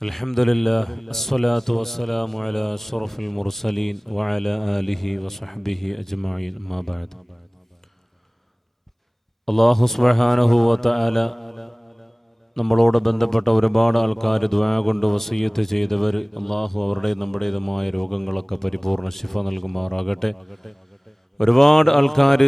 الحمد لله الصلاة والسلام على أشرف المرسلين وعلى آله وصحبه أجمعين ما بعد അള്ളാഹു സുബ്ഹാനഹു വതആല നമ്മളോട് ബന്ധപ്പെട്ട ഒരുപാട് ആൾക്കാർ ദ്വാ കൊണ്ട് വസീയത്ത് ചെയ്തവർ അള്ളാഹു അവരുടെ നമ്മുടേതുമായ രോഗങ്ങളൊക്കെ പരിപൂർണ ശിഫ നൽകുമാറാകട്ടെ ഒരുപാട് ആൾക്കാർ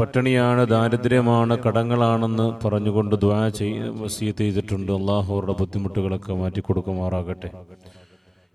പട്ടിണിയാണ് ദാരിദ്ര്യമാണ് കടങ്ങളാണെന്ന് പറഞ്ഞുകൊണ്ട് ദ്വാ ചെയ് വസീത്ത് ചെയ്തിട്ടുണ്ട്. അള്ളാഹുറുടെ ബുദ്ധിമുട്ടുകളൊക്കെ മാറ്റിക്കൊടുക്കുമാറാകട്ടെ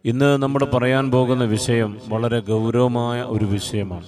ഇന്ന് നമ്മൾ പറയാൻ പോകുന്ന വിഷയം വളരെ ഗൗരവമായ ഒരു വിഷയമാണ്.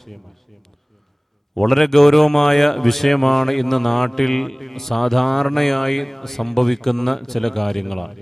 വളരെ ഗൗരവമായ വിഷയമാണ് ഇന്ന് നാട്ടിൽ സാധാരണയായി സംഭവിക്കുന്ന ചില കാര്യങ്ങളാണ്.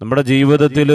നമ്മുടെ ജീവിതത്തിൽ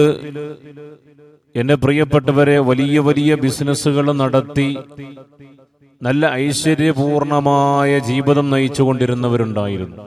എന്റെ പ്രിയപ്പെട്ടവരെ വലിയ വലിയ ബിസിനസ്സുകൾ നടത്തി നല്ല ഐശ്വര്യപൂർണമായ ജീവിതം നയിച്ചു കൊണ്ടിരുന്നവരുണ്ടായിരുന്നു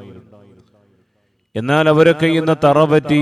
എന്നാൽ അവരൊക്കെ ഇന്ന് തറ പറ്റി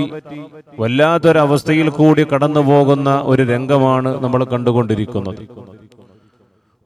വല്ലാത്തൊരവസ്ഥയിൽ കൂടി കടന്നു പോകുന്ന ഒരു രംഗമാണ് നമ്മൾ കണ്ടുകൊണ്ടിരിക്കുന്നത്.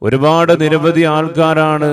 ഒരുപാട് നിരവധി ആൾക്കാരാണ്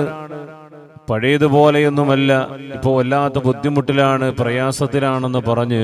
പഴയതുപോലെയൊന്നുമല്ല ഇപ്പോൾ വല്ലാത്ത ബുദ്ധിമുട്ടിലാണ് പ്രയാസത്തിലാണെന്ന് പറഞ്ഞ്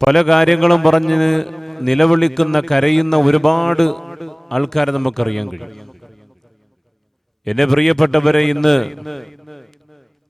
പല കാര്യങ്ങളും പറഞ്ഞ് നിലവിളിക്കുന്ന കരയുന്ന ഒരുപാട് ആൾക്കാരെ നമുക്കറിയാൻ കഴിയും. എന്റെ പ്രിയപ്പെട്ടവരെ ഇന്ന്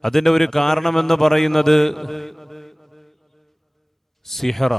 അതിന്റെ ഒരു കാരണമെന്ന് പറയുന്നത് സിഹറ.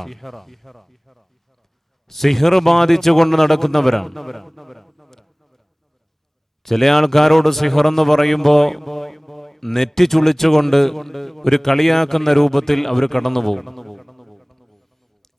സിഹർ ബാധിച്ചുകൊണ്ട് നടക്കുന്നവരാണ്. ചില ആൾക്കാരോട് സിഹർ എന്ന് പറയുമ്പോൾ നെറ്റി ചുളിച്ചുകൊണ്ട് ഒരു കളിയാക്കുന്ന രൂപത്തിൽ അവർ കടന്നുപോകും.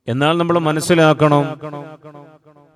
എന്നാൽ നമ്മൾ മനസ്സിലാക്കണം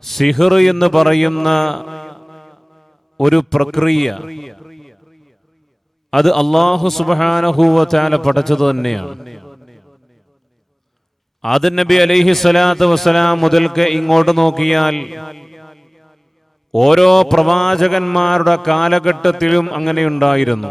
സിഹർ എന്ന് പറയുന്ന ഒരു പ്രക്രിയ അത് അള്ളാഹു സുബാനഹൂവത്താല പഠിച്ചത് തന്നെയാണ്. ആദൻ നബി അലൈഹി സ്വലാത്തു വസ്സലാം മുതൽക്ക് ഇങ്ങോട്ട് നോക്കിയാൽ ഓരോ പ്രവാചകന്മാരുടെ കാലഘട്ടത്തിലും അങ്ങനെയുണ്ടായിരുന്നു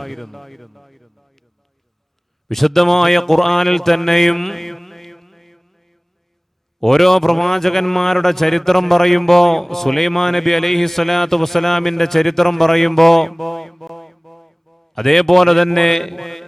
വിശുദ്ധമായ ഖുർആനിൽ തന്നെയും ഓരോ പ്രവാചകന്മാരുടെ ചരിത്രം പറയുമ്പോ സുലൈമാൻ നബി അലൈഹി സ്വലാത്തു വസ്സലാമിന്റെ ചരിത്രം പറയുമ്പോ അതേപോലെ തന്നെ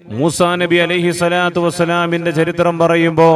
മൂസാ നബി അലൈഹി സ്വലാത്തു വസ്സലാമിന്റെ ചരിത്രം പറയുമ്പോ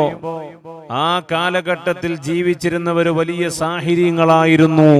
ആ കാലഘട്ടത്തിൽ ജീവിച്ചിരുന്നവർ വലിയ സാഹിര്യങ്ങളായിരുന്നു.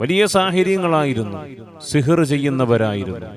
വലിയ സാഹചര്യങ്ങളായിരുന്നു സിഹിർ ചെയ്യുന്നവരായിരുന്നു.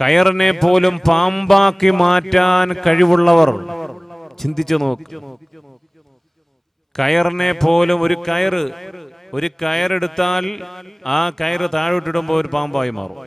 കയറിനെ പോലും പാമ്പാക്കി മാറ്റാൻ കഴിവുള്ളവർ ചിന്തിച്ചു നോക്ക്. കയറിനെ പോലും ഒരു കയറ് ഒരു കയറെടുത്താൽ ആ കയറ് താഴോട്ടിടുമ്പോൾ ഒരു പാമ്പായി മാറും.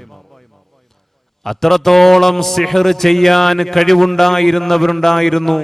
അത്രത്തോളം സിഹർ ചെയ്യാൻ കഴിവുണ്ടായിരുന്നവരുണ്ടായിരുന്നു.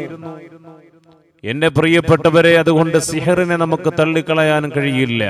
എന്റെ പ്രിയപ്പെട്ടവരെ അതുകൊണ്ട് സിഹറിനെ നമുക്ക് തള്ളിക്കളയാൻ കഴിയില്ല.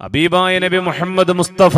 അബീബായ നബി മുഹമ്മദ് മുസ്തഫ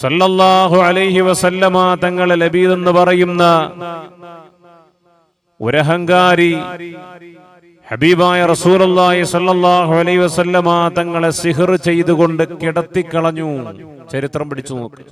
സല്ലല്ലാഹു അലൈഹി വസല്ലമ തങ്ങളെ ലബീദ് എന്ന് പറയുന്ന ഒരഹങ്കാരി ഹബീബായ റസൂലുള്ളാഹി സല്ലാഹു അലൈ വസല്ലമ തങ്ങളെ സിഹർ ചെയ്തുകൊണ്ട് കിടത്തിക്കളഞ്ഞു. ചരിത്രം പിടിച്ചു നോക്ക്.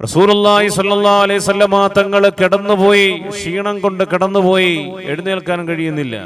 റസൂലുള്ളാഹി സല്ലാ അലൈഹി വസല്ലമ തങ്ങൾ കിടന്നുപോയി ക്ഷീണം കൊണ്ട് കിടന്നുപോയി എഴുന്നേൽക്കാൻ കഴിയുന്നില്ല.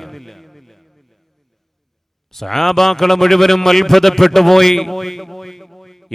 സഹാബാക്കൾ മുഴുവനും അത്ഭുതപ്പെട്ടു പോയി.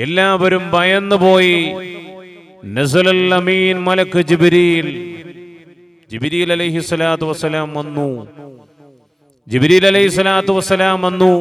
എല്ലാവരും ഭയന്നുപോയി. നസലൽ അമീൻ മലക്ക് ജിബ്രീൽ ജിബ്രീൽ അലൈഹി സ്വലാത്തു വസ്സലാം വന്നു. ജിബ്രീൽ അലൈഹി സ്വലാത്തു വസ്സലാം വന്നു.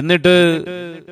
എന്നിട്ട്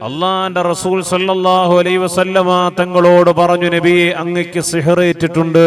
അള്ളാന്റെ റസൂൽ സല്ലല്ലാഹു അലൈഹി വസല്ലമ തങ്ങളോട് പറഞ്ഞു നബിയെ അങ്ങയ്ക്ക് സിഹറേറ്റിട്ടുണ്ട്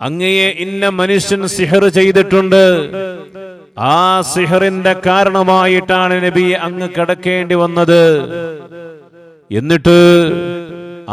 അങ്ങയെ ഇന്ന മനുഷ്യൻ സിഹർ ചെയ്തിട്ടുണ്ട്. ആ സിഹറിന്റെ കാരണമായിട്ടാണ് നബി അങ്ങ് കിടക്കേണ്ടി വന്നത്. എന്നിട്ട്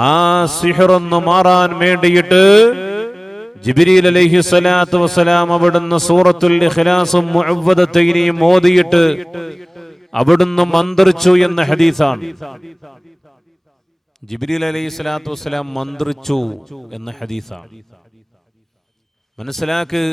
ആ സിഹറൊന്ന് മാറാൻ വേണ്ടിയിട്ട് ജിബിരിൽ അലൈഹി സ്വലാത്തു വസ്സലാം അവിടുന്ന് സൂറത്തുൽ ഇഖ്ലാസും മുഅവ്വദത്തൈനിയും ഓതിയിട്ട് അവിടുന്ന് മന്ത്രിച്ചു എന്ന ഹദീസാണ്. ജിബിരിൽ അലൈഹി സ്വലാത്തു വസ്സലാം മന്ത്രിച്ചു എന്ന ഹദീസാണ്. മനസ്സിലാക്ക്?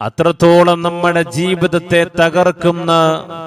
അത്രത്തോളം നമ്മുടെ ജീവിതത്തെ തകർക്കുന്ന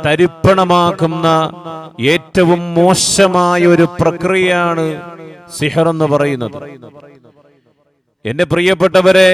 തരിപ്പണമാക്കുന്ന ഏറ്റവും മോശമായ ഒരു പ്രക്രിയയാണ് സിഹർ എന്ന് പറയുന്നത്. എന്റെ പ്രിയപ്പെട്ടവരെ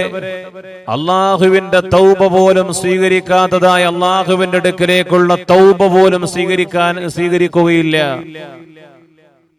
അള്ളാഹുവിന്റെ തൗബ പോലും സ്വീകരിക്കാത്തതായ അള്ളാഹുവിന്റെ അടുക്കിലേക്കുള്ള തൗബ പോലും സ്വീകരിക്കാൻ സ്വീകരിക്കുകയില്ല.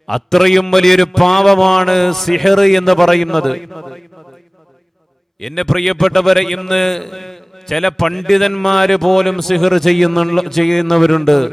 അത്രയും വലിയൊരു പാപമാണ് സിഹർ എന്ന് പറയുന്നത്. എന്നെ പ്രിയപ്പെട്ടവരെ ഇന്ന് ചില പണ്ഡിതന്മാര് പോലും സിഹർ ചെയ്യുന്ന ചെയ്യുന്നവരുണ്ട്.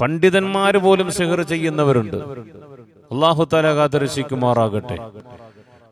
പണ്ഡിതന്മാര് പോലും സിഹർ ചെയ്യുന്നവരുണ്ട്. അള്ളാഹു താല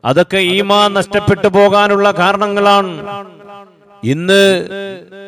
അതൊക്കെ ഈമാ നഷ്ടപ്പെട്ടു പോകാനുള്ള കാരണങ്ങളാണ്. ഇന്ന്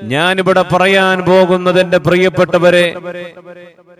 ഞാനിവിടെ പറയാൻ പോകുന്നത് എന്റെ പ്രിയപ്പെട്ടവരെ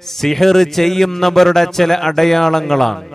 സിഹർ ചെയ്യുന്നവരുടെ ചില അടയാളങ്ങളാണ്.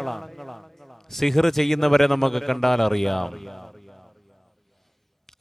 സിഹർ ചെയ്യുന്നവരെ നമുക്ക് കണ്ടാൽ അറിയാം.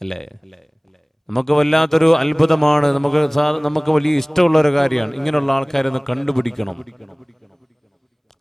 അല്ലേ? നമുക്ക് വല്ലാത്തൊരു അത്ഭുതമാണ്. നമുക്ക് നമുക്ക് വലിയ ഇഷ്ടമുള്ള ഒരു കാര്യമാണ്. ഇങ്ങനെയുള്ള ആൾക്കാരെ ഒന്ന് കണ്ടുപിടിക്കണം.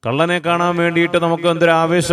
കള്ളനെ കാണാൻ വേണ്ടിയിട്ട് നമുക്ക് എന്തൊരു ആവേശ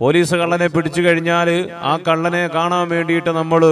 പോലീസ് കള്ളനെ പിടിച്ചു കഴിഞ്ഞാൽ ആ കള്ളനെ കാണാൻ വേണ്ടിയിട്ട് നമ്മൾ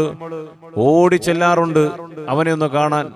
ഓടി ചെല്ലാറുണ്ട് അവനെ ഒന്ന് കാണാൻ.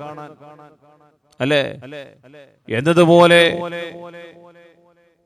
അല്ലേ? എന്നതുപോലെ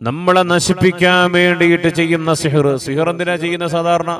നമ്മളെ നശിപ്പിക്കാൻ വേണ്ടിയിട്ട് ചെയ്യുന്ന സിഹർ സിഹർ എന്തിനാ ചെയ്യുന്ന സാധാരണ?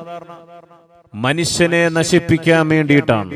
മനുഷ്യനെ നശിപ്പിക്കാൻ വേണ്ടിയിട്ടാണ്.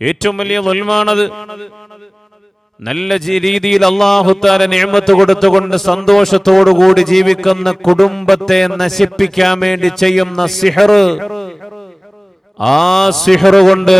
ഏറ്റവും വലിയ ദുൽമാണത് നല്ല രീതിയിൽ അള്ളാഹുത്താല നിയമത്ത് കൊടുത്തുകൊണ്ട് സന്തോഷത്തോടുകൂടി ജീവിക്കുന്ന കുടുംബത്തെ നശിപ്പിക്കാൻ വേണ്ടി ചെയ്യുന്ന സിഹർ. ആ സിഹർ കൊണ്ട്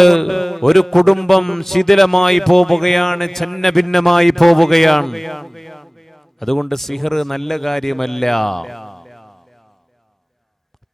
ഒരു കുടുംബം ശിഥിലമായി പോവുകയാണ് ഛന്ന ഭിന്നമായി പോവുകയാണ്. അതുകൊണ്ട് സിഹർ നല്ല കാര്യമല്ല.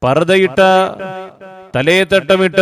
പർദ്ദയിട്ട തലയത്തട്ടമിട്ട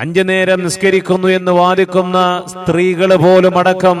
അഞ്ചു നേരം നിസ്കരിക്കുന്നു എന്ന് വാദിക്കുന്ന സ്ത്രീകൾ പോലും അടക്കം.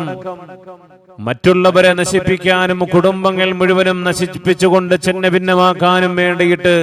മറ്റുള്ളവരെ നശിപ്പിക്കാനും കുടുംബങ്ങൾ മുഴുവനും നശിപ്പിച്ചുകൊണ്ട് ചിന്ന ഭിന്നമാക്കാനും വേണ്ടിയിട്ട്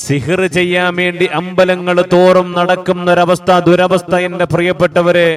സിഹിർ ചെയ്യാൻ വേണ്ടി അമ്പലങ്ങൾ തോറും നടക്കുന്ന ഒരവസ്ഥ ദുരവസ്ഥ എന്റെ പ്രിയപ്പെട്ടവരെ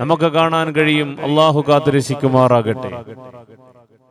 നമുക്ക് കാണാൻ കഴിയും. അള്ളാഹു കാത്തുരക്ഷിക്കുമാറാകട്ടെ.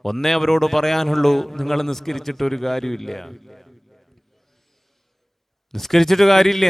ഒന്നേ അവരോട് പറയാനുള്ളൂ നിങ്ങൾ നിസ്കരിച്ചിട്ട് ഒരു കാര്യമില്ല. നിസ്കരിച്ചിട്ട് കാര്യമില്ല.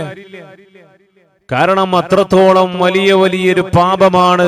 കാരണം അത്രത്തോളം വലിയ വലിയൊരു പാപമാണ്.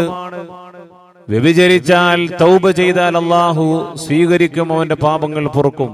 വ്യഭിചരിച്ചാൽ തൗബ ചെയ്താൽ അള്ളാഹു സ്വീകരിക്കും അവന്റെ പാപങ്ങൾ പൊറുക്കും.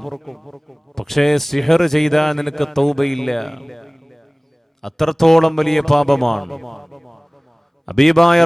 പക്ഷേ സിഹർ ചെയ്താൽ നിനക്ക് തൗബയില്ല. അത്രത്തോളം വലിയ പാപമാണ്. അബീബായ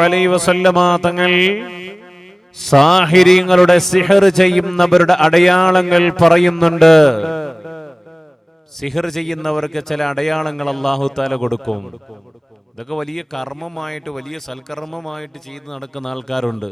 അലൈഹി വസല്ലമ തങ്ങൾ സാഹിര്യങ്ങളുടെ സിഹർ ചെയ്യുന്നവരുടെ അടയാളങ്ങൾ പറയുന്നുണ്ട്. സിഹർ ചെയ്യുന്നവർക്ക് ചില അടയാളങ്ങൾ അള്ളാഹു താല കൊടുക്കും. ഇതൊക്കെ വലിയ കർമ്മമായിട്ട് വലിയ സൽക്കർമ്മമായിട്ട് ചെയ്ത് നടക്കുന്ന ആൾക്കാരുണ്ട്.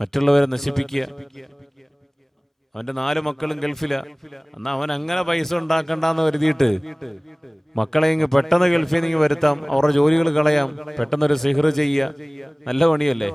മറ്റുള്ളവരെ നശിപ്പിക്കുക. അവന്റെ നാല് മക്കളും ഗൾഫില. എന്നാ അവൻ അങ്ങനെ പൈസ ഉണ്ടാക്കണ്ടെന്ന് കരുതിയിട്ട് മക്കളെ ഇങ്ങ് പെട്ടെന്ന് ഗൾഫിൽ നിന്ന് വരുത്താം. അവരുടെ ജോലികൾ കളയാം. പെട്ടെന്ന് ഒരു സിഹർ ചെയ്യുക. നല്ല പണിയല്ലേ?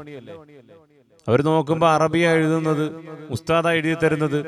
അവർ നോക്കുമ്പോ അറബിയ എഴുതുന്നത് ഉസ്താദ എഴുതി തരുന്നത്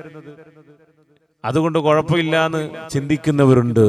അതുകൊണ്ട് കുഴപ്പമില്ല എന്ന് ചിന്തിക്കുന്നവരുണ്ട്.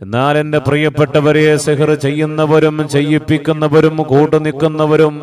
എന്നാൽ എന്റെ പ്രിയപ്പെട്ടവരെ സെഹർ ചെയ്യുന്നവരും ചെയ്യിപ്പിക്കുന്നവരും കൂട്ടു നിൽക്കുന്നവരും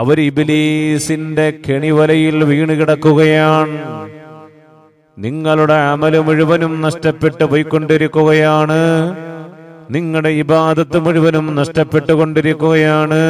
അവർ ഇബിലീസിന്റെ കെണിവലയിൽ വീണ് കിടക്കുകയാണ്. നിങ്ങളുടെ അമൽ മുഴുവനും നഷ്ടപ്പെട്ടു പോയിക്കൊണ്ടിരിക്കുകയാണ്. നിങ്ങളുടെ ഇബാദത്ത് മുഴുവനും നഷ്ടപ്പെട്ടുകൊണ്ടിരിക്കുകയാണ്.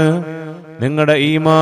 നിങ്ങളുടെ ഈമാൻ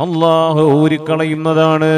അള്ളാഹു ഊരിക്കളയുന്നതാണ്.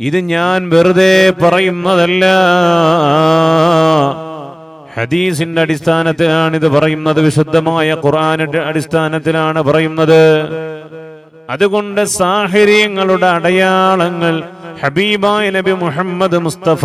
ഇത് ഞാൻ വെറുതെ പറയുന്നതല്ല. ഹദീസിന്റെ അടിസ്ഥാനത്തിലാണ് ഇത് പറയുന്നത്. വിശുദ്ധമായ ഖുറാനിന്റെ അടിസ്ഥാനത്തിലാണ് പറയുന്നത്. അതുകൊണ്ട് സാഹചര്യങ്ങളുടെ അടയാളങ്ങൾ ഹബീബായ നബി മുഹമ്മദ് മുസ്തഫ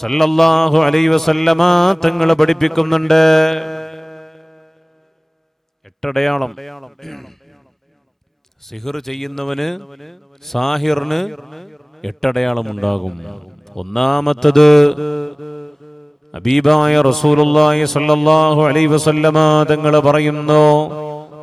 സല്ലല്ലാഹു അലൈ വസല്ലമ തങ്ങൾ പഠിപ്പിക്കുന്നുണ്ട്. എട്ടടയാളം. സിഹിർ ചെയ്യുന്നവന് സാഹിറിന് എട്ടടയാളം ഉണ്ടാകും ഒന്നാമത്തത് അബീബായ റസൂലുള്ളാഹി സ്വല്ലല്ലാഹു അലൈഹി വസല്ലമ തങ്ങൾ പറയുന്നു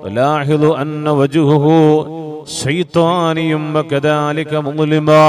തലാഹിദു അന്ന വജുഹുഹു ശൈത്വാനിയും വകദാലിക മുസ്ലിമാ.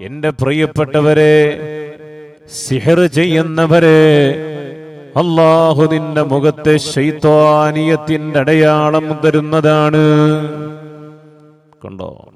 എന്റെ പ്രിയപ്പെട്ടവരെ സിഹർ ചെയ്യുന്നവരെ അള്ളാഹു നിന്റെ മുഖത്തെ ശൈത്വാനിയത്തിന്റെ അടയാളം തരുന്നതാണ്. കണ്ടോ?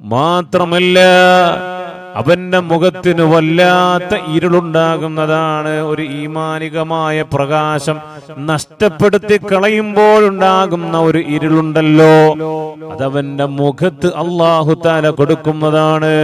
മാത്രമല്ല അവന്റെ മുഖത്തിന് വല്ലാത്ത ഇരുളുണ്ടാകുന്നതാണ് ഒരു ഈമാനികമായ പ്രകാശം നഷ്ടപ്പെടുത്തി കളയുമ്പോഴുണ്ടാകുന്ന ഒരു ഇരുളുണ്ടല്ലോ. അതവന്റെ മുഖത്ത് അള്ളാഹു താല കൊടുക്കുന്നതാണ്.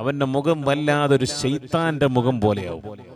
അവന്റെ മുഖം വല്ലാതെ ഒരു ശൈത്താന്റെ മുഖം പോലെയാവും.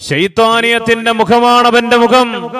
ശൈത്വാനിയത്തിന്റെ മുഖമാണ് അവന്റെ മുഖം.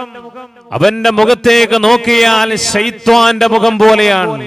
അവന്റെ മുഖത്തേക്ക് നോക്കിയാൽ ശൈത്വാന്റെ മുഖം പോലെയാണ്.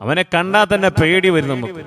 അവനെ കണ്ടാൽ തന്നെ പേടി വരും നമുക്ക്.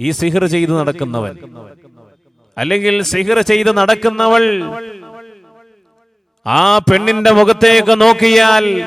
ഈ സിഹിർ ചെയ്ത് നടക്കുന്നവൻ. അല്ലെങ്കിൽ സിഹിർ ചെയ്ത് നടക്കുന്നവൾ ആ പെണ്ണിന്റെ മുഖത്തേക്ക് നോക്കിയാൽ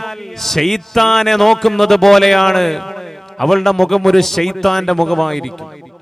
ശൈത്താനെ നോക്കുന്നത് പോലെയാണ്. അവളുടെ മുഖം ഒരു ശൈത്താന്റെ മുഖമായിരിക്കും.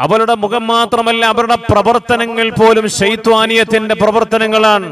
അവളുടെ മുഖം മാത്രമല്ല അവരുടെ പ്രവർത്തനങ്ങൾ പോലും ശൈത്വാനിയത്തിന്റെ പ്രവർത്തനങ്ങളാണ്.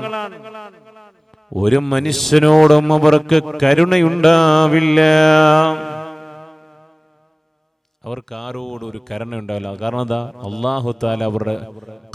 ഒരു മനുഷ്യനോടും അവർക്ക് കരുണയുണ്ടാവില്ല. അവർക്ക് ആരോടും ഒരു കരുണ ഉണ്ടാവില്ല കാരണം എന്താ? അള്ളാഹു താല അവരുടെ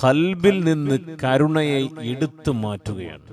കൽബിൽ നിന്ന് കരുണയെ എടുത്തു മാറ്റുകയാണ്.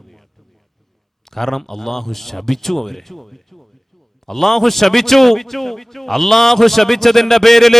കാരണം അള്ളാഹു ശപിച്ചു അവരെ. അള്ളാഹു ശപിച്ചു. അള്ളാഹു ശപിച്ചതിന്റെ പേരിൽ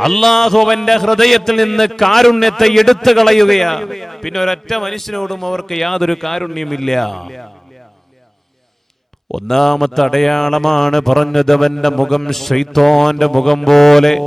അള്ളാഹു അവന്റെ ഹൃദയത്തിൽ നിന്ന് കാരുണ്യത്തെ എടുത്തു കളയുകയാ. പിന്നെ ഒരൊറ്റ മനുഷ്യനോടും അവർക്ക് യാതൊരു കാരുണ്യമില്ല. ഒന്നാമത്തെ അടയാളമാണ് പറഞ്ഞത് അവന്റെ മുഖം ശൈത്തോന്റെ മുഖം പോലെ.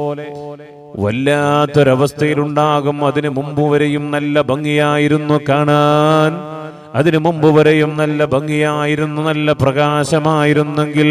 വല്ലാത്തൊരവസ്ഥയിലുണ്ടാകും. അതിനു മുമ്പ് വരെയും നല്ല ഭംഗിയായിരുന്നു കാണാൻ. അതിനു മുമ്പ് വരെയും നല്ല ഭംഗിയായിരുന്നു നല്ല പ്രകാശമായിരുന്നെങ്കിൽ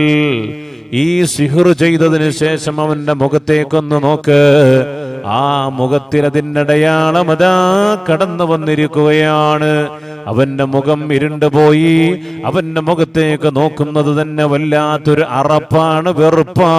ഈ സിഹുർ ചെയ്തതിനു ശേഷം അവന്റെ മുഖത്തേക്കൊന്ന് നോക്ക്. ആ മുഖത്തിൽ അതിന്റെ അടയാളം അതാ കടന്നു വന്നിരിക്കുകയാണ്. അവന്റെ മുഖം ഇരുണ്ടുപോയി. അവന്റെ മുഖത്തേക്ക് നോക്കുന്നത് തന്നെ വല്ലാത്തൊരു അറപ്പാണ് വെറുപ്പാണ്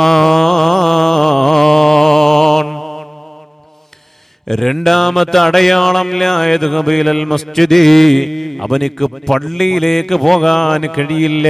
രണ്ടാമത്തെ അടയാളം ലായത് കബീലൽ മസ്ജിദി. അവനിക്ക് പള്ളിയിലേക്ക് പോകാൻ കഴിയില്ല.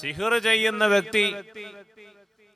സിഹർ ചെയ്യുന്ന വ്യക്തി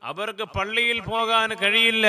അവർക്ക് പള്ളിയിൽ പോകാൻ കഴിയില്ല.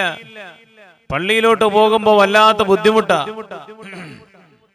പള്ളിയിലോട്ട് പോകുമ്പോ വല്ലാത്ത ബുദ്ധിമുട്ടാ.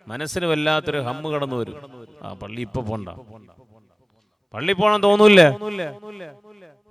മനസ്സിന് വല്ലാത്തൊരു ഹമ്മ് കടന്നു വരും. ആ പള്ളി ഇപ്പൊ പോണ്ട. പള്ളി പോണം തോന്നൂല്ലേ.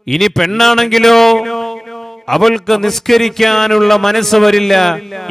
ഇനി പെണ്ണാണെങ്കിലോ? അവൾക്ക് നിസ്കരിക്കാനുള്ള മനസ്സ് വരില്ല.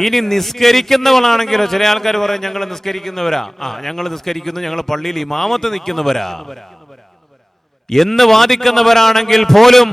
ഇനി നിസ്കരിക്കുന്നവളാണെങ്കിലോ ചില ആൾക്കാർ പറയും ഞങ്ങൾ നിസ്കരിക്കുന്നവരാ. ആ ഞങ്ങൾ നിസ്കരിക്കുന്നു ഞങ്ങൾ പള്ളിയിൽ ഇമാമത്ത് നിൽക്കുന്നവരാ. എന്ന് വാദിക്കുന്നവരാണെങ്കിൽ പോലും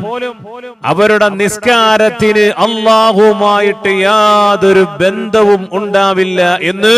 അവരുടെ നിസ്കാരത്തിന് അള്ളാഹുമായിട്ട് യാതൊരു ബന്ധവും ഉണ്ടാവില്ല എന്ന്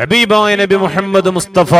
ഹബീബായ നബി മുഹമ്മദ് മുസ്തഫ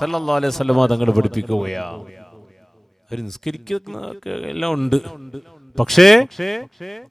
സല്ലല്ലാഹു അലൈഹി തങ്ങൾ പഠിപ്പിക്കുകയാ. അവർ നിസ്കരിക്കുന്ന എല്ലാം ഉണ്ട്. പക്ഷേ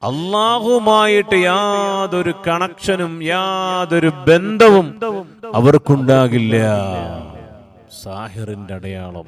അള്ളാഹുമായിട്ട് യാതൊരു കണക്ഷനും യാതൊരു ബന്ധവും അവർക്കുണ്ടാകില്ല. സാഹിറിന്റെ അടയാളം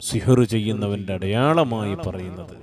സിഹർ ചെയ്യുന്നവന്റെ അടയാളമായി പറയുന്നത്.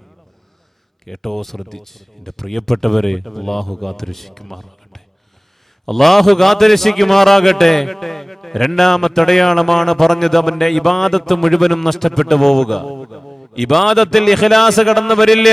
കേട്ടോ ശ്രദ്ധിച്ച്. എന്റെ പ്രിയപ്പെട്ടവരെ അള്ളാഹു കാത്തുരക്ഷിക്കുമാറാകട്ടെ. അള്ളാഹു കാത്തുരക്ഷിക്കുമാറാകട്ടെ. രണ്ടാമത്തെ അടയാളമാണ് പറഞ്ഞത് അവന്റെ ഇബാദത്ത് മുഴുവനും നഷ്ടപ്പെട്ടു പോവുക. ഇബാദത്തിൽ ഇഖലാസ് കടന്നു വരില്ല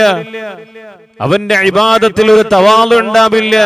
അവന്റെ ഇബാദത്തിൽ ഒരു തവാൾ ഉണ്ടാവില്ല.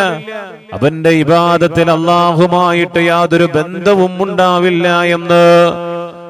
അവന്റെ ഇബാദത്തിൽ അള്ളാഹുമായിട്ട് യാതൊരു ബന്ധവും ഉണ്ടാവില്ല എന്ന്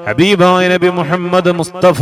ഹബീബായ നബി മുഹമ്മദ് മുസ്തഫ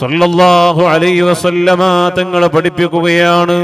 സല്ലല്ലാഹു അലൈഹി വസല്ലമ തങ്ങൾ പഠിപ്പിക്കുകയാണ്.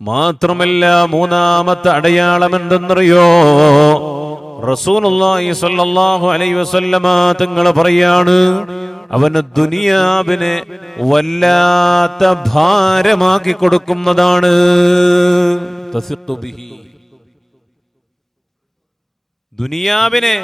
മാത്രമല്ല മൂന്നാമത്തെ അടയാളം എന്തെന്നറിയോ? റസൂലുള്ളാഹി സ്വല്ലല്ലാഹു അലൈഹി വസല്ലമ തങ്ങൾ പറയാണ് അവന് ദുനിയാവിനെ വല്ലാത്ത ഭാരമാക്കി കൊടുക്കുന്നതാണ്. ദുനിയാവിനെ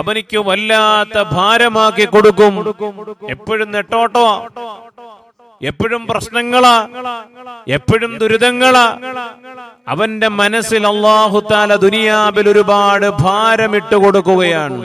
അവനിക്ക് വല്ലാത്ത ഭാരമാക്കി കൊടുക്കും. എപ്പോഴും നെട്ടോട്ടോ എപ്പോഴും പ്രശ്നങ്ങളാ എപ്പോഴും ദുരിതങ്ങളാ. അവന്റെ മനസ്സിൽ അള്ളാഹുത്താല ദുനിയാവിൽ ഒരുപാട് ഭാരമിട്ട് കൊടുക്കുകയാണ്.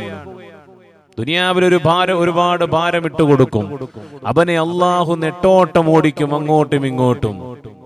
ദുനിയാവിൽ ഒരു ഭാരം ഒരുപാട് ഭാരമിട്ട് കൊടുക്കും. അവനെ അള്ളാഹു നെട്ടോട്ടം ഓടിക്കും അങ്ങോട്ടും ഇങ്ങോട്ടും.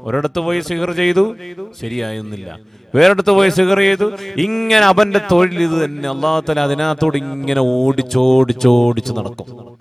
ഒരിടത്ത് പോയി സിഹർ ചെയ്തു ശരിയായൊന്നില്ല. വേറെടുത്ത് പോയി സിഹർ ചെയ്തു ഇങ്ങനെ അവന്റെ തൊഴിൽ ഇത് തന്നെ. അള്ളാഹുത്തല അതിനകത്തോട് ഇങ്ങനെ ഓടിച്ചോടിച്ചോടിച്ച് നടക്കും.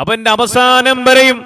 അവന്റെ അവസാനം വരെയും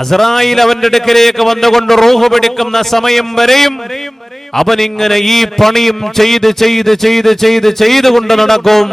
അസറായിൽ അവന്റെ അടുക്കലേക്ക് വന്നുകൊണ്ട് റൂഹ് പിടിക്കുന്ന സമയം വരെയും അവൻ ഇങ്ങനെ ഈ പണിയും ചെയ്ത് ചെയ്ത് ചെയ്ത് ചെയ്ത് ചെയ്തുകൊണ്ട് നടക്കും.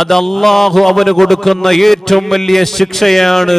അത് അള്ളാഹു അവന് കൊടുക്കുന്ന ഏറ്റവും വലിയ ശിക്ഷയാണ്.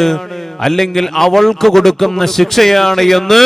അല്ലെങ്കിൽ അവൾക്ക് കൊടുക്കുന്ന ശിക്ഷയാണ് എന്ന്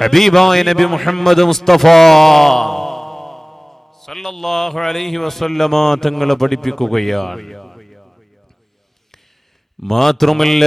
ഹബീബായ നബി മുഹമ്മദ് മുസ്തഫ സല്ലല്ലാഹു അലൈഹി വസല്ലമ തങ്ങളെ പഠിപ്പിക്കുകയാണ്. മാത്രമല്ല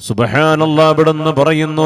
സുബ്ഹാനല്ല ഇവിടുന്ന് പറയുന്നു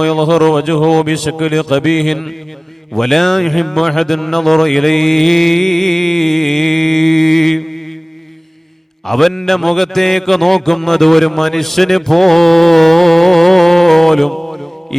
അവന്റെ മുഖത്തേക്ക് നോക്കുന്നത് ഒരു മനുഷ്യന് പോലും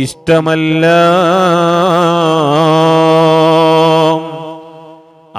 ഇഷ്ടമല്ല.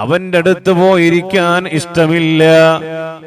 അവന്റെ അടുത്ത് പോയിരിക്കാൻ ഇഷ്ടമില്ല.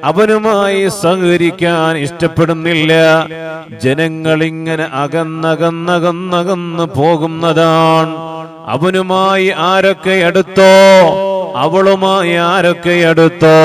അവനുമായി സഹകരിക്കാൻ ഇഷ്ടപ്പെടുന്നില്ല. ജനങ്ങൾ ഇങ്ങനെ അകന്നകന്നകന്നകന്ന് പോകുന്നതാണ്. അവനുമായി ആരൊക്കെ അടുത്തോ? അവളുമായി ആരൊക്കെ അടുത്തോ?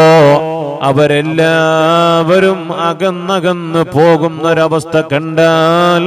അവരെല്ലാവരും അകന്നകന്ന് പോകുന്നൊരവസ്ഥ കണ്ടാൽ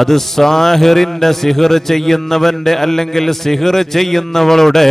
അത് സാഹിറിന്റെ സിഹിർ ചെയ്യുന്നവന്റെ അല്ലെങ്കിൽ സിഹിർ ചെയ്യുന്നവളുടെ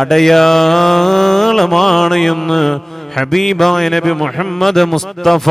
അടയാളമാണ് എന്ന് ഹബീബായ നബി മുഹമ്മദ് മുസ്തഫ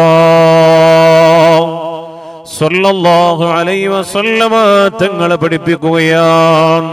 സൊല്ലാഹു അലൈഹി വസല്ലമ തങ്ങളെ പഠിപ്പിക്കുകയാണ്.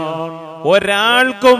ഒരാൾക്കും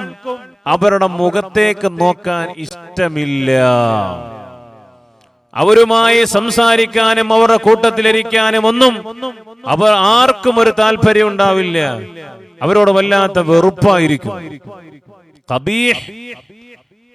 അവരുടെ മുഖത്തേക്ക് നോക്കാൻ ഇഷ്ടമില്ല. അവരുമായി സംസാരിക്കാനും അവരുടെ കൂട്ടത്തിലിരിക്കാനും ഒന്നും അവർ ആർക്കും ഒരു താല്പര്യം ഉണ്ടാവില്ല. അവരോട് വല്ലാത്ത വെറുപ്പായിരിക്കും.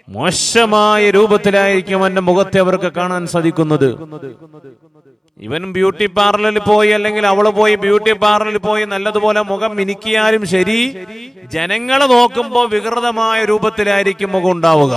മോശമായ രൂപത്തിലായിരിക്കും അവന്റെ മുഖത്തെ അവർക്ക് കാണാൻ സാധിക്കുന്നത്. ഇവൻ ബ്യൂട്ടി പാർലറിൽ പോയി അല്ലെങ്കിൽ അവൾ പോയി ബ്യൂട്ടി പാർലറിൽ പോയി നല്ലതുപോലെ മുഖം മിനിക്കിയാലും ശരി ജനങ്ങളെ നോക്കുമ്പോൾ വികൃതമായ രൂപത്തിലായിരിക്കും മുഖം ഉണ്ടാവുക.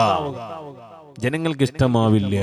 ജനങ്ങൾക്ക് ഇഷ്ടമാവില്ല.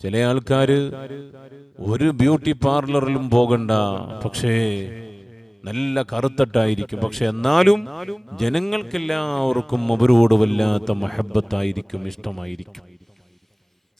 ചില ആൾക്കാർ ഒരു ബ്യൂട്ടി പാർലറിലും പോകണ്ട പക്ഷേ നല്ല കറുത്തട്ടായിരിക്കും. പക്ഷെ എന്നാലും ജനങ്ങൾക്കെല്ലാവർക്കും അവരോട് വല്ലാത്ത മഹബത്തായിരിക്കും ഇഷ്ടമായിരിക്കും.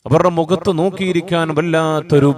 അവരുടെ മുഖത്ത് നോക്കിയിരിക്കാൻ വല്ലാത്തൊരു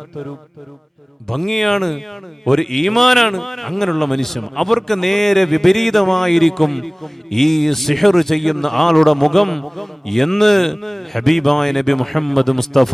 ഭംഗിയാണ് ഒരു ഈമാനാണ്. അങ്ങനെയുള്ള മനുഷ്യൻ അവർക്ക് നേരെ വിപരീതമായിരിക്കും. ഈ സിഹർ ചെയ്യുന്ന ആളുടെ മുഖം എന്ന് ഹബീബായ നബി മുഹമ്മദ് മുസ്തഫ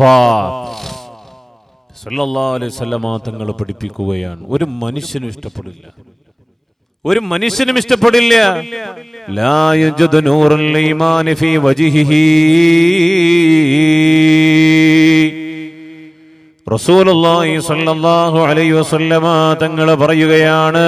സല്ലാ തങ്ങൾ പഠിപ്പിക്കുകയാണ്. ഒരു മനുഷ്യനും ഇഷ്ടപ്പെടില്ല. ഒരു മനുഷ്യനും ഇഷ്ടപ്പെടില്ല. ലാ റസൂലുള്ളാഹി സ്വല്ലല്ലാഹു അലൈഹി വസല്ലമ തങ്ങൾ പറയുകയാണ്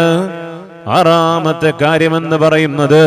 ആറാമത്തെ കാര്യമെന്ന് പറയുന്നത്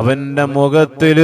അവന്റെ മുഖത്തിൽ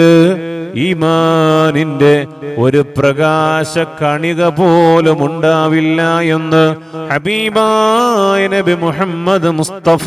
ഈമാനിന്റെ ഒരു പ്രകാശ കണിക പോലും ഉണ്ടാവില്ല എന്ന് ഹബീബായ നബി മുഹമ്മദ് മുസ്തഫ.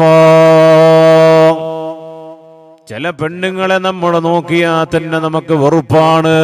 ചില പെണ്ണുങ്ങളെ നമ്മൾ നോക്കിയാൽ തന്നെ നമുക്ക് വെറുപ്പാണ്.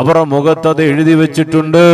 അവരുടെ മുഖത്ത് അത് എഴുതി വെച്ചിട്ടുണ്ട്.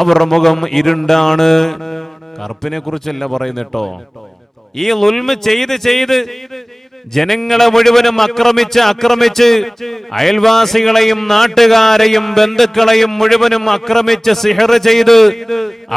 അവരുടെ മുഖം ഇരുണ്ടാണ്. കറുപ്പിനെ കുറിച്ചല്ല പറയുന്നട്ടോ ഈ ലുൽമ ചെയ്ത് ചെയ്ത് ജനങ്ങളെ മുഴുവനും ആക്രമിച്ച് ആക്രമിച്ച് അയൽവാസികളെയും നാട്ടുകാരെയും ബന്ധുക്കളെയും മുഴുവനും ആക്രമിച്ച് സിഹർ ചെയ്ത്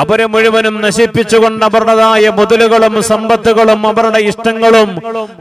അവരെ മുഴുവനും നശിപ്പിച്ചുകൊണ്ട് അവരുടേതായ മുതലുകളും സമ്പത്തുകളും അവരുടെ ഇഷ്ടങ്ങളും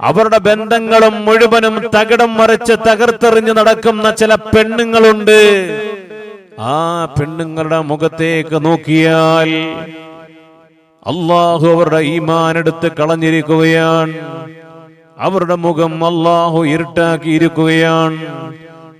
അവരുടെ ബന്ധങ്ങളും മുഴുവനും തകിടം മറിച്ച് തകർത്തെറിഞ്ഞ് നടക്കുന്ന ചില പെണ്ണുങ്ങളുണ്ട്. ആ പെണ്ണുങ്ങളുടെ മുഖത്തേക്ക് നോക്കിയാൽ അള്ളാഹു അവരുടെ ഈമാൻ എടുത്ത് കളഞ്ഞിരിക്കുകയാണ്. അവരുടെ മുഖം അള്ളാഹു ഇരുട്ടാക്കിയിരിക്കുകയാണ്.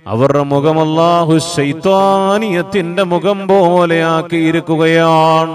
അവരുടെ മുഖം അള്ളാഹു ശൈത്താനിയത്തിന്റെ മുഖം പോലെ ആക്കിയിരിക്കുകയാണ്.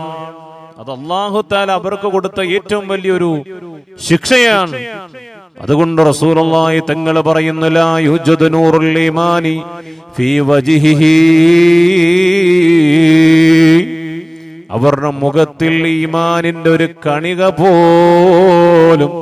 അത് അള്ളാഹു താല അവർക്ക് കൊടുത്ത ഏറ്റവും വലിയൊരു ശിക്ഷയാണ്. അതുകൊണ്ട് റസൂലുള്ളാഹി തങ്ങൾ പറയുന്നു അവരുടെ മുഖത്തിൽ ഈമാനിന്റെ ഒരു കണിക പോലും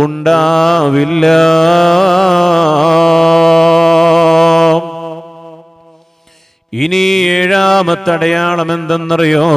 ഉണ്ടാവില്ല. ഇനി ഏഴാമത്തെ അടയാളം എന്തെന്നറിയോ?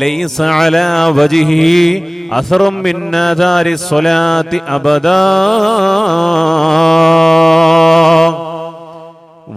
ലൈസ അലാ വജിഹി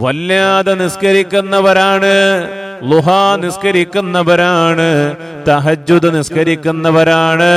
വല്ലാതെ നിസ്കരിക്കുന്നവരാണ്. ലുഹ നിസ്കരിക്കുന്നവരാണ് തഹജുദ് നിസ്കരിക്കുന്നവരാണ്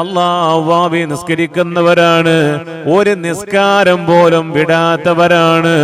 അള്ളാഹ്വാവി നിസ്കരിക്കുന്നവരാണ് ഒരു നിസ്കാരം പോലും വിടാത്തവരാണ്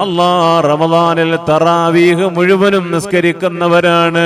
അള്ളാ റമദാനിൽ തറാവീഹ് മുഴുവനും നിസ്കരിക്കുന്നവരാണ്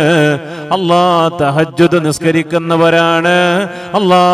അള്ളാ തഹജുദ് നിസ്കരിക്കുന്നവരാണ് അള്ളാ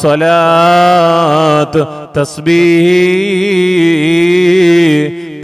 സ്വലാത്ത് തസ്ബീഹ്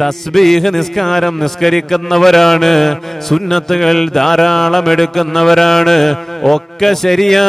തസ്ബീഹ് നിസ്കാരം നിസ്കരിക്കുന്നവരാണ്. സുന്നത്തുകൾ ധാരാളം എടുക്കുന്നവരാണ്. ഒക്കെ ശരിയാ.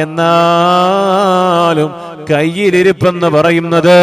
എന്നാലും കയ്യിലിരിപ്പെന്ന് പറയുന്നത്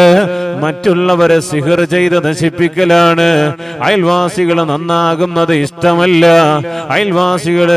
മറ്റുള്ളവരെ സിഹർ ചെയ്ത് നശിപ്പിക്കലാണ്. അയൽവാസികൾ നന്നാകുന്നത് ഇഷ്ടമല്ല. അയൽവാസികൾ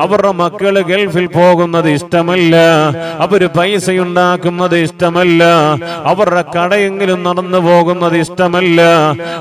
അവരുടെ മക്കൾ ഗൾഫിൽ പോകുന്നത് ഇഷ്ടമല്ല. അവർ പൈസ ഉണ്ടാക്കുന്നത് ഇഷ്ടമല്ല. അവരുടെ കടയെങ്കിലും നടന്നു പോകുന്നത് ഇഷ്ടമല്ല.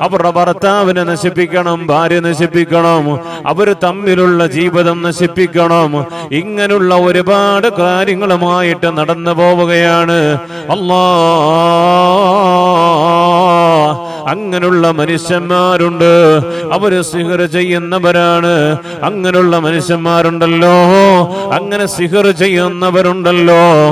അവരുടെ ഭർത്താവിനെ നശിപ്പിക്കണം ഭാര്യ നശിപ്പിക്കണം. അവർ തമ്മിലുള്ള ജീവിതം നശിപ്പിക്കണം. ഇങ്ങനെയുള്ള ഒരുപാട് കാര്യങ്ങളുമായിട്ട് നടന്നു പോവുകയാണ്. അല്ലാ അങ്ങനെയുള്ള മനുഷ്യന്മാരുണ്ട് അവര് സിഹർ ചെയ്യുന്നവരാണ് അങ്ങനെയുള്ള മനുഷ്യന്മാരുണ്ടല്ലോ അങ്ങനെ സിഹർ ചെയ്യുന്നവരുണ്ടല്ലോ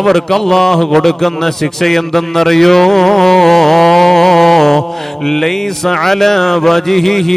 അവർക്ക് അള്ളാഹു കൊടുക്കുന്ന ശിക്ഷ എന്തെന്നറിയോ ليس على وجهه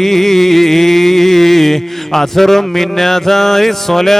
أثر من آثار الصلاة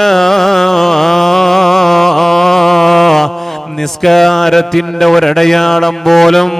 നിസ്കാരത്തിന്റെ ഒരടയാളം പോലും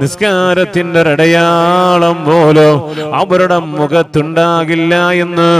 നിസ്കാരത്തിന്റെ ഒരടയാളം പോലും അവരുടെ മുഖത്തുണ്ടാകില്ല എന്ന്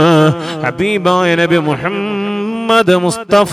ഹബീബായ നബി മുഹമ്മദ് മുസ്തഫ.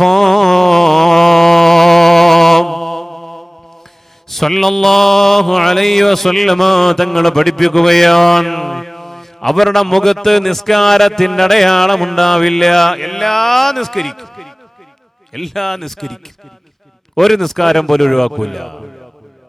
സല്ലല്ലാഹു അലൈഹി വസല്ലമ തങ്ങൾ പഠിപ്പിക്കുകയാണ്. അവരുടെ മുഖത്ത് നിസ്കാരത്തിന്റെ അടയാളം ഉണ്ടാവില്ല. എല്ലാ നിസ്കരിക്കും. എല്ലാ നിസ്കരിക്കും. ഒരു നിസ്കാരം പോലും ഒഴിവാക്കൂല.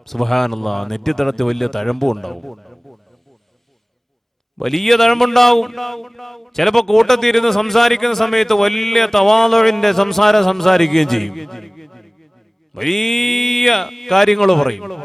നെറ്റി നെറ്റിത്തടത്ത് വലിയ തഴമ്പും ഉണ്ടാവും. വലിയ തഴമ്പുണ്ടാവും. ചിലപ്പോ കൂട്ടത്തിരുന്ന് സംസാരിക്കുന്ന സമയത്ത് വലിയ തവാതൊഴിന്റെ സംസാരം സംസാരിക്കുകയും ചെയ്യും. വലിയ കാര്യങ്ങൾ പറയും.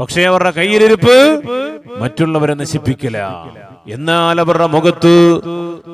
പക്ഷേ അവരുടെ കയ്യിലിരിപ്പ് മറ്റുള്ളവരെ നശിപ്പിക്കില്ല. എന്നാൽ അവരുടെ മുഖത്ത്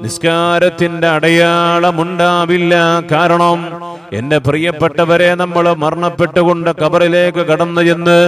നിസ്കാരത്തിന്റെ അടയാളമുണ്ടാവില്ല. കാരണം എന്റെ പ്രിയപ്പെട്ടവരെ നമ്മൾ മരണപ്പെട്ടുകൊണ്ട് കബറിലേക്ക് കടന്നു ചെന്ന്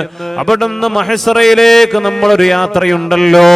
അവിടുന്ന് മഹസറയിലേക്ക് നമ്മളൊരു യാത്രയുണ്ടല്ലോ.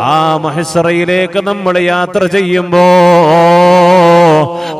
ആ മഹസറയിലേക്ക് നമ്മൾ യാത്ര ചെയ്യുമ്പോ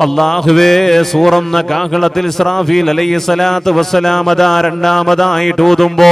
അള്ളാഹുവേ സൂറന്ന കാഹളത്തിൽ ഇസ്രാഫീൽ അലൈഹി സ്വലാത്ത് വസ്സലാമതാ രണ്ടാമതായിട്ട് ഊതുമ്പോ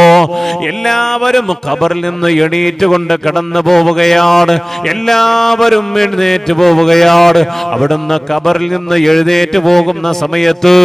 എല്ലാവരും ഖബറിൽ നിന്ന് എണീറ്റുകൊണ്ട് കടന്നു പോവുകയാണ്. എല്ലാവരും എഴുന്നേറ്റ് പോവുകയാണ്. അവിടുന്ന് ഖബറിൽ നിന്ന് എഴുന്നേറ്റ് പോകുന്ന സമയത്ത്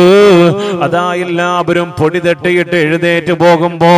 അതാ എല്ലാവരും പൊടി തട്ടിയിട്ട് എഴുന്നേറ്റ് പോകുമ്പോ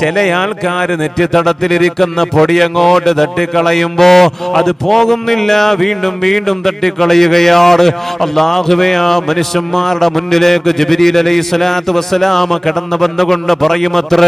ചില ആൾക്കാർ നെറ്റിത്തടത്തിലിരിക്കുന്ന പൊടി അങ്ങോട്ട് തട്ടിക്കളയുമ്പോ അത് പോകുന്നില്ല. വീണ്ടും വീണ്ടും തട്ടിക്കളയുകയാണ്. അള്ളാഹുവേ ആ മനുഷ്യന്മാരുടെ മുന്നിലേക്ക് ജബിരിൽ അലൈഹി സ്വലാത്തു വസ്സലാമ കടന്നു വന്നുകൊണ്ട് പറയുമത്ര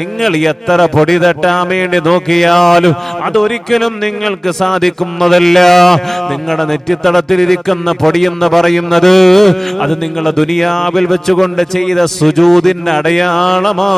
നിങ്ങൾ എത്ര പൊടി തട്ടാൻ വേണ്ടി നോക്കിയാലും അതൊരിക്കലും നിങ്ങൾക്ക് സാധിക്കുന്നതല്ല. നിങ്ങളുടെ നെറ്റിത്തടത്തിലിരിക്കുന്ന എന്ന് പറയുന്നത് അത് നിങ്ങളുടെ ദുനിയാവിൽ വെച്ചുകൊണ്ട് ചെയ്ത സുജൂതിന്റെ അടയാളമാ.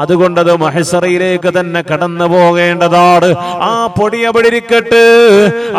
അതുകൊണ്ടത് മഹസറയിലേക്ക് തന്നെ കടന്നു പോകേണ്ടതാണ്. ആ പൊടി ഇരിക്കട്ടെ.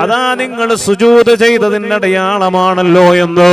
അതാ നിങ്ങൾ സുജൂത് ചെയ്തതിന്റെ അടയാളമാണല്ലോ എന്ന്.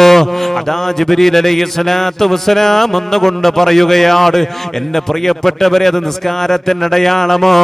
അതാ ജിബിരി അലൈഹി സ്വലാത്തു വസ്സലാം എന്നുകൊണ്ട് പറയുകയാണ് എന്റെ പ്രിയപ്പെട്ടവരെ അത് നിസ്കാരത്തിന്റെ അടയാളമോ.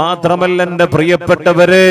മാത്രമല്ല എന്റെ പ്രിയപ്പെട്ടവരെ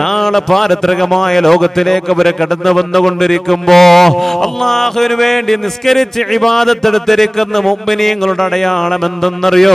നാളെ പാരത്രികമായ ലോകത്തിലേക്ക് അവർ കടന്നു വന്നുകൊണ്ടിരിക്കുമ്പോ അള്ളാഹുവിന് വേണ്ടി നിസ്കരിച്ച് ഇബാദത്തെടുത്തിരിക്കുന്ന മുമ്പിനീങ്ങളുടെ അടയാളം എന്തെന്നറിയോ?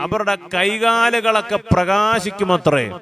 അവരുടെ കൈകാലുകളൊക്കെ പ്രകാശിക്കുമത്രേ.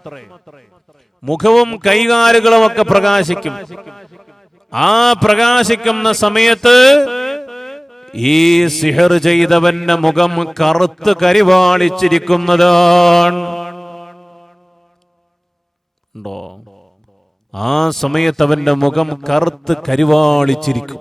മുഖവും കൈകാലുകളും ഒക്കെ പ്രകാശിക്കും. ആ പ്രകാശിക്കുന്ന സമയത്ത് ഈ സിഹർ ചെയ്തവന്റെ മുഖം കറുത്ത് കരിവാളിച്ചിരിക്കുന്നതാണ്. ഉണ്ടോ? ആ സമയത്ത് അവന്റെ മുഖം കറുത്ത് കരിവാളിച്ചിരിക്കും.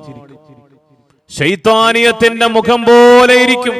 ശൈത്താനിയത്തിന്റെ മുഖം പോലെ ഇരിക്കും.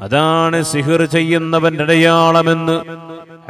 അതാണ് സിഹിർ ചെയ്യുന്നവന്റെ അടയാളമെന്ന്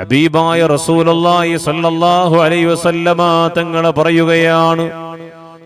ഹബീബായ റസൂലുള്ളാഹി സ്വല്ലല്ലാഹു അലൈ വസല്ലമ തങ്ങളെ പറയുകയാണ്.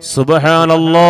സുബ്ഹാനല്ലാഹ്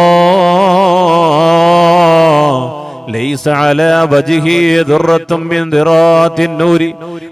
ليس على وجهه ذرة من ذرات النور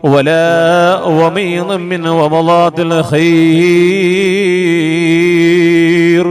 ولا وميض من ومضات الخير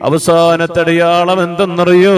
അവസാനത്തെ അടയാളം എന്തെന്നറിയോ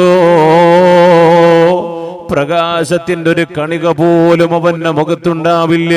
പ്രകാശത്തിന്റെ ഒരു കണിക പോലും അവന്റെ മുഖത്തുണ്ടാവില്ല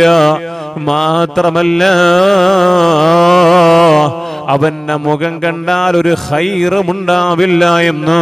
മാത്രമല്ല അവന്റെ മുഖം കണ്ടാൽ ഒരു ഹൈറും ഉണ്ടാവില്ല എന്ന്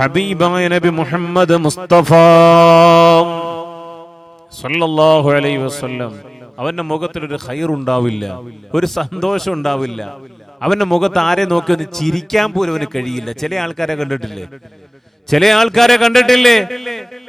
ഹബീബായ നബി മുഹമ്മദ് മുസ്തഫ അലൈഹി വസല്ലം. അവന്റെ മുഖത്തിൽ ഒരു ഹൈറുണ്ടാവില്ല ഒരു സന്തോഷം ഉണ്ടാവില്ല. അവന്റെ മുഖത്ത് ആരെ നോക്കി ഒന്ന് ചിരിക്കാൻ പോലും അവന് കഴിയില്ല. ചില ആൾക്കാരെ കണ്ടിട്ടില്ലേ? ചില ആൾക്കാരെ കണ്ടിട്ടില്ലേ?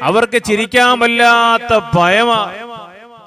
അവർക്ക് ചിരിക്കാൻ വല്ലാത്ത ഭയമാ.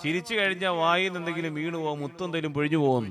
ചിരിച്ചു കഴിഞ്ഞാൽ വായിൽ എന്തെങ്കിലും വീണു പോകും മുത്തെന്തെങ്കിലും പൊഴിഞ്ഞു പോകും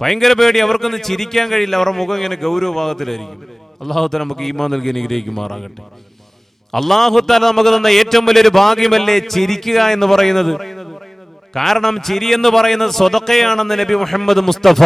ഭയങ്കര പേടി അവർക്കൊന്ന് ചിരിക്കാൻ കഴിയില്ല. അവരുടെ മുഖം ഇങ്ങനെ ഗൗരവഭാഗത്തിലായിരിക്കും. അള്ളാഹുത്ത നമുക്ക് ഈമാ നൽകി അനുഗ്രഹിക്കുമാറാകട്ടെ. അള്ളാഹുത്താല നമുക്ക് തന്ന ഏറ്റവും വലിയൊരു ഭാഗ്യമല്ലേ ചിരിക്കുക എന്ന് പറയുന്നത്? കാരണം ചിരി എന്ന് പറയുന്നത് സ്വതക്കയാണെന്ന് നബി മുഹമ്മദ് മുസ്തഫ.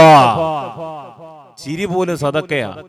ചിരി പോലും സതക്കയാ.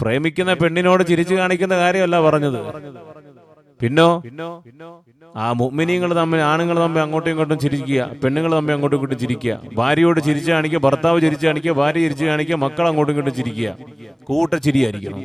പ്രേമിക്കുന്ന പെണ്ണിനോട് ചിരിച്ചു കാണിക്കുന്ന കാര്യമല്ല പറഞ്ഞത്. പിന്നോ? ആ മുഗ്മിനികൾ തമ്മിൽ ആണുങ്ങൾ തമ്മിൽ അങ്ങോട്ടും ഇങ്ങോട്ടും ചിരിക്കുക പെണ്ണുങ്ങൾ തമ്മിൽ അങ്ങോട്ടും ഇങ്ങോട്ടും ചിരിക്കുക. ഭാര്യയോട് ചിരിച്ചു കാണിക്കുക ഭർത്താവ് ചിരിച്ചു കാണിക്കുക ഭാര്യ ചിരിച്ചു കാണിക്കുക മക്കൾ അങ്ങോട്ടും ഇങ്ങോട്ടും ചിരിക്കുക. കൂട്ട ചിരിയായിരിക്കണം.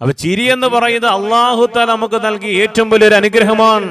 അപ്പൊ ചിരി എന്ന് പറയുന്നത് അള്ളാഹുത്താൽ നമുക്ക് നൽകി ഏറ്റവും വലിയൊരു അനുഗ്രഹമാണ്.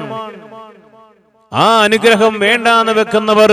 ആ അനുഗ്രഹം വേണ്ടാന്ന് വെക്കുന്നവർ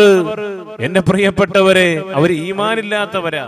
എന്റെ പ്രിയപ്പെട്ടവരെ അവർ ഈമാനില്ലാത്തവരാ.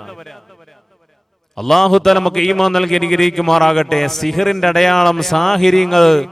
അള്ളാഹുത്ത നമുക്ക് ഈമാൻ നൽകി അനുഗ്രഹിക്കുമാറാകട്ടെ. സിഹിറിന്റെ അടയാളം സാഹിര്യങ്ങൾ.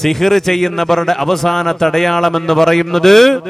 സിഹിർ ചെയ്യുന്നവരുടെ അവസാനത്തെ അടയാളം എന്ന് പറയുന്നത്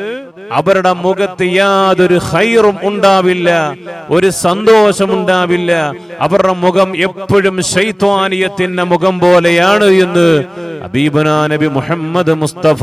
അവരുടെ മുഖത്ത് യാതൊരു ഹൈറും ഉണ്ടാവില്ല ഒരു സന്തോഷം ഉണ്ടാവില്ല. അവരുടെ മുഖം എപ്പോഴും ശൈത്വാനിയത്തിന്റെ മുഖം പോലെയാണ് എന്ന് അബീബന നബി മുഹമ്മദ് മുസ്തഫ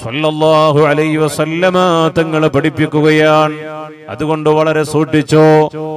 സല്ലല്ലാഹു അലൈഹി വസല്ലമ തങ്ങളെ പഠിപ്പിക്കുകയാണ്. അതുകൊണ്ട് വളരെ സൂക്ഷിച്ചോ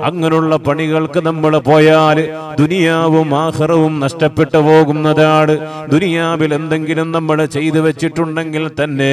അങ്ങനെയുള്ള പണികൾക്ക് നമ്മൾ പോയാൽ ദുനിയാവും ആഹ്റവും നഷ്ടപ്പെട്ടു പോകുന്നതാണ്. ദുനിയാവിൽ എന്തെങ്കിലും നമ്മൾ ചെയ്തു വെച്ചിട്ടുണ്ടെങ്കിൽ തന്നെ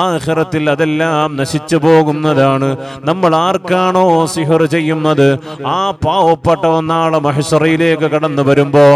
ആഹ്റത്തിൽ അതെല്ലാം നശിച്ചു പോകുന്നതാണ്. നമ്മൾ ആർക്കാണോ സിഹർ ചെയ്യുന്നത്? ആ പാവപ്പെട്ടവൻ നാളെ മഹസറയിലേക്ക് കടന്നു വരുമ്പോ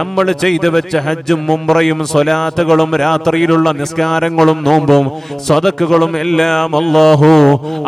നമ്മൾ ചെയ്തു വെച്ച ഹജ്ജും മുംറയും സ്വലാത്തുകളും രാത്രിയിലുള്ള നിസ്കാരങ്ങളും നോമ്പും സ്വതക്കുകളും എല്ലാം അള്ളാഹു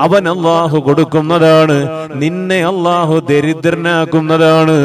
അവൻ അള്ളാഹു കൊടുക്കുന്നതാണ്. നിന്നെ അള്ളാഹു ദരിദ്രനാക്കുന്നതാണ്.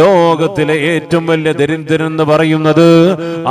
ലോകത്തിലെ ഏറ്റവും വലിയ ദരിദ്രൻ എന്ന് പറയുന്നത്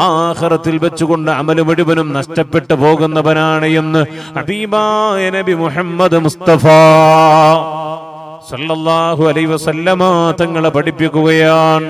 ആഹാരത്തിൽ വെച്ചുകൊണ്ട് അമൽ മുഴുവനും നഷ്ടപ്പെട്ടു പോകുന്നവനാണ് എന്ന് ഹബീബായ നബി മുഹമ്മദ് മുസ്തഫ സല്ലല്ലാഹു അലൈഹി വസല്ലമ തങ്ങളെ പഠിപ്പിക്കുകയാണ്.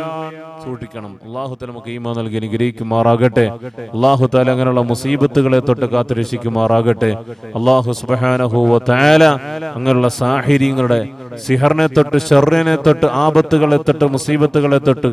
സൂക്ഷിക്കണം. അള്ളാഹു തല നമുക്ക് ഈമാ നൽകി അനുഗ്രഹിക്കുമാറാകട്ടെ. അള്ളാഹു താല അങ്ങനെയുള്ള മുസീബത്തുകളെ തൊട്ട് കാത്തു രക്ഷിക്കുമാറാകട്ടെ അള്ളാഹു സുബഹാനഹുവ താല അങ്ങനെയുള്ള സാഹിര്യങ്ങളുടെ സിഹറിനെ തൊട്ട് ഷെറിനെ തൊട്ട് ആപത്തുകളെ തൊട്ട് മുസീബത്തുകളെ തൊട്ട്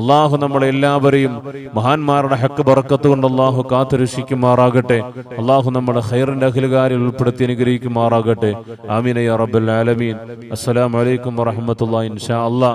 അള്ളാഹു നമ്മളെ എല്ലാവരെയും മഹാന്മാരുടെ ഹക്ക് പറക്കത്ത് കൊണ്ട് അള്ളാഹു കാത്തു രക്ഷിക്കുമാറാകട്ടെ അള്ളാഹു നമ്മളെ ഹൈറിന്റെ അഖിലുകാരിൽ ഉൾപ്പെടുത്തി അനുഗ്രഹിക്കുമാറാകട്ടെ. ആമീന യാ റബ്ബൽ ആലമീൻ. അസ്സലാമു അലൈക്കും വറഹ്മത്തുള്ളാഹി ഇൻഷാ അല്ലാ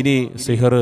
ഇനി സിഹർ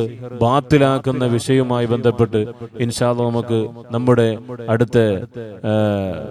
ബാത്തിലാക്കുന്ന വിഷയവുമായി ബന്ധപ്പെട്ട് ഇൻഷാ അല്ലാ നമുക്ക് നമ്മുടെ അടുത്ത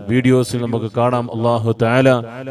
വീഡിയോസിൽ നമുക്ക് കാണാം. അള്ളാഹു താല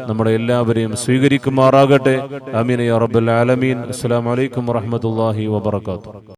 നമ്മുടെ എല്ലാവരെയും സ്വീകരിക്കുമാറാകട്ടെ. അമീൻ യാ റബ്ബൽ ആലമീൻ. അസ്സലാമു അലൈക്കും വറഹ്മത്തുള്ളാഹി വബറകാതുഹു.